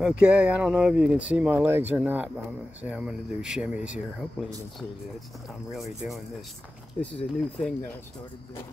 Okay, I don't know if you can see my legs or not, but I'm gonna say I'm gonna do shimmies here. Hopefully you can see this. I'm really doing this. This is a new thing that I started doing.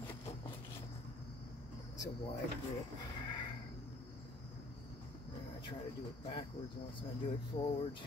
It's a wide grip. And I try to do it backwards once I do it forwards.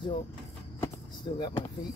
Still still got my feet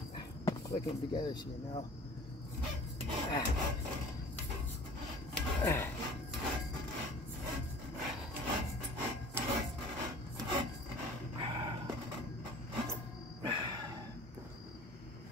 clicking together so you know.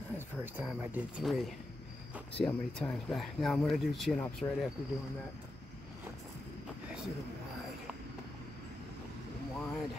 That's the first time I did three. See how many times back. Now I'm going to do chin-ups right after doing that. See them wide. Wide.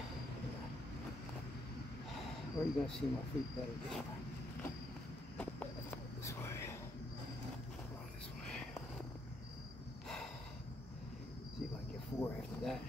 Where are you going to see my feet better this way? This way. This way. See if I can get four after that.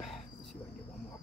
Let's see if I can get one more.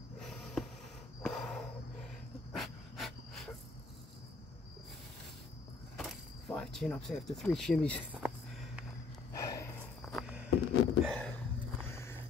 Five chin ups after three shimmies.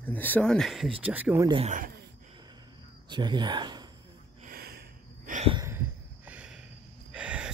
And the sun is just going down. Check it out.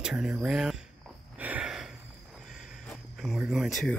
Turn it around. And we're going to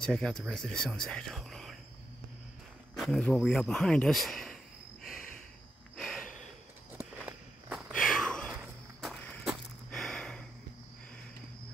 check out the rest of the sunset. Hold on. There's what we have behind us.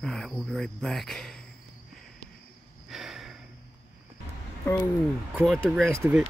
All right, we'll be right back. Oh, caught the rest of it.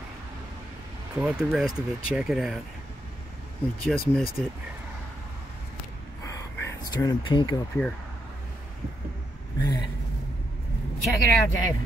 Caught the rest of it. Check it out. We just missed it. Oh man, it's turning pink up here. Man. Check it out, Dave.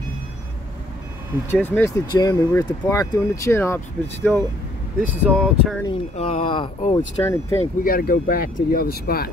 We just missed it, Jim. We were at the park doing the chin ups, but still, this is all turning. Uh, oh, it's turning pink. We got to go back to the other spot.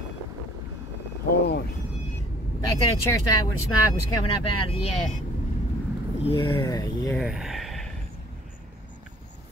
Hold on. Back to that church side where the smoke was coming up out of the uh, Yeah, yeah.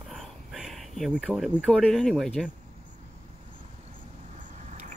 Oh man, yeah, we caught it. We caught it anyway, Jim.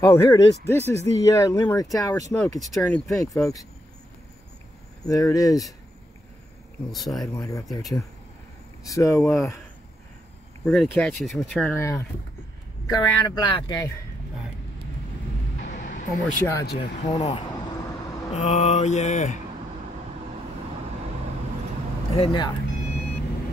Oh, here it is. This is the uh, Limerick Tower smoke. It's turning pink, folks. There it is. A little sidewinder up there too. So uh, we're gonna catch this. We'll turn around. Go around the block, Dave. All right. One more shot, Jim. Hold on. Oh yeah. Heading out.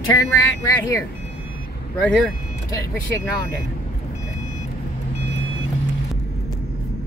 Turn right, right here. Right here. Take the signal on there.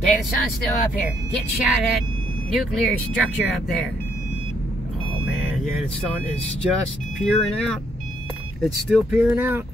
Dave, the sun's still up here. Get shot at nuclear structure up there. Oh man, yeah, the sun is just peering out. It's still peering out.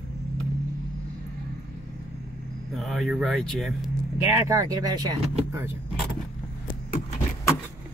Oh, you're right, Jim. Get out of the car, get a better shot. All right, Jim.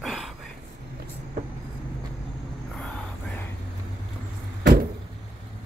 Oh man. Oh man.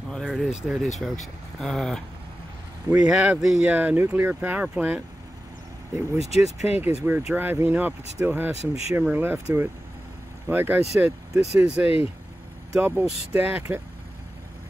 Oh, there it is. There it is, folks. Uh, we have the uh, nuclear power plant. It was just pink as we are driving up. It still has some shimmer left to it. Like I said, this is a double stack.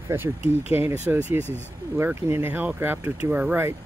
Professor DK and Associates is lurking in the helicopter to our right.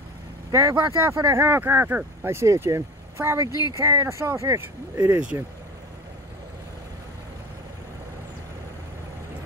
Dave, watch out for the helicopter. I see it, Jim. Probably DK and Associates. It is, Jim.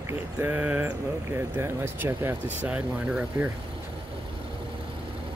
Look at that. Look at that. Let's check out the Sidewinder up here.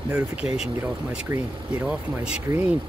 Notification. Get off my screen. Get off my screen.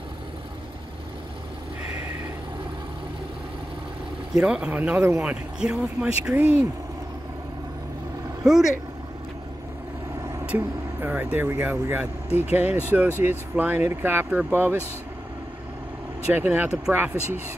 Get off. Oh, another one. Get off my screen. Hoot it. Two. All right, there we go. We got DK and Associates flying helicopter above us checking out the prophecies.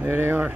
There they are.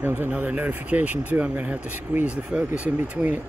Comes another notification too. I'm going to have to squeeze the focus in between it.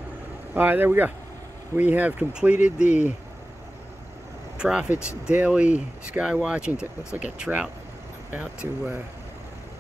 All right, there we go. We have completed the Prophet's Daily Sky Watching. Looks like a trout about to, uh,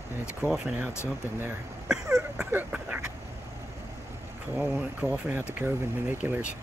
and it's coughing out something there. Coughing out the COVID binoculars.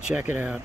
Check it out.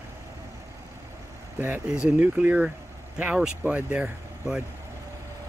That is a nuclear power spud there, bud.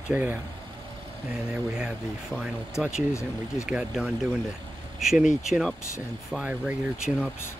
Check it out. And there we have the final touches, and we just got done doing the shimmy chin-ups and five regular chin-ups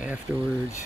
afterwards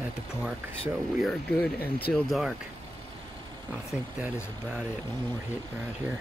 at the park. So we are good until dark. I think that is about it. One more hit right here.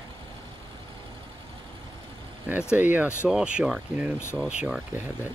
That's a uh, saw shark. You know them saw shark? They have that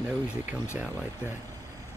nose that comes out like that.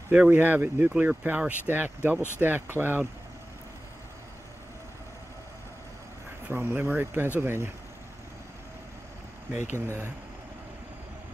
There we have it. Nuclear power stack, double stack cloud from Limerick, Pennsylvania. Making the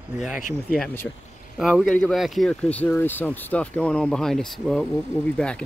reaction with the atmosphere. Uh, we got to go back here because there is some stuff going on behind us. Well, we'll, we'll be back.